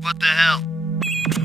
What the hell?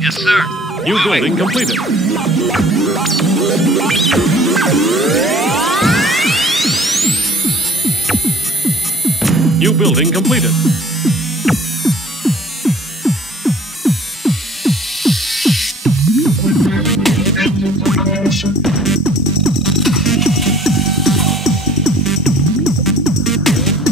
Yes, sir. New wait, building wait. completed. New building completed.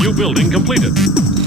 New building completed.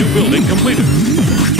New building completed.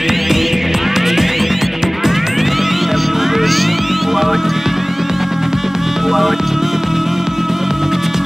light,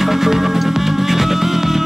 covered,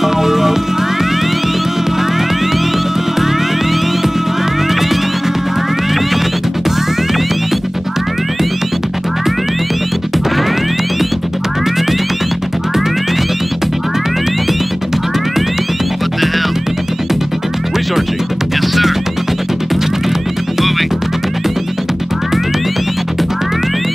power up.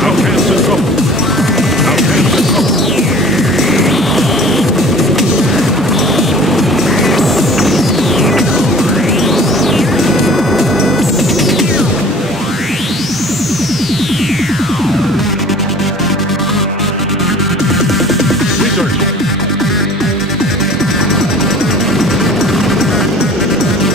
Outcast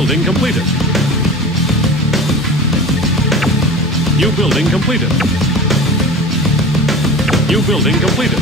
building completed. New building completed. New building completed.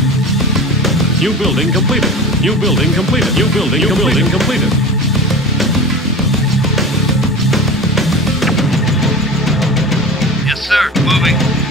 New building completed. New building completed. New building New building completed. Yes, sir. Moving.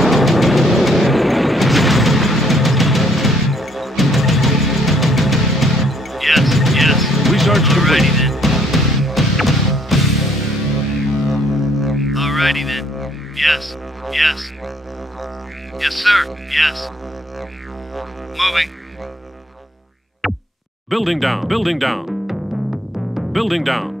building down.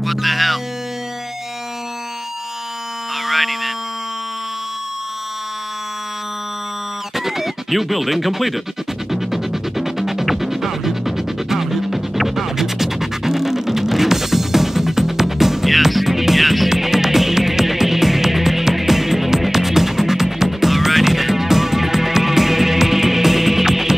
What the hell? Alrighty then. New building completed.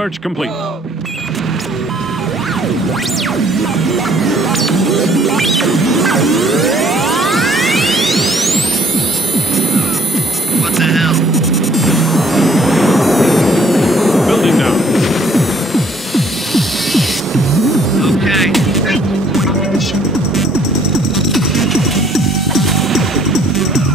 Research complete.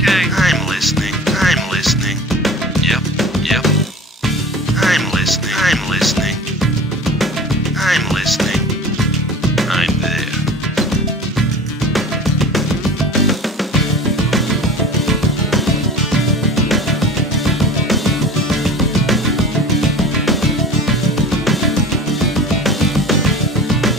Okay.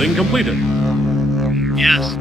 Completed. Yes.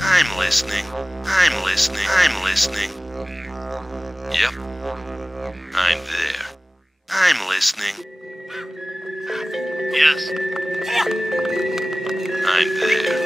I'm listening. I'm listening. I'm listening. Yep. I'm there. I'm listening. Yes. I'm there.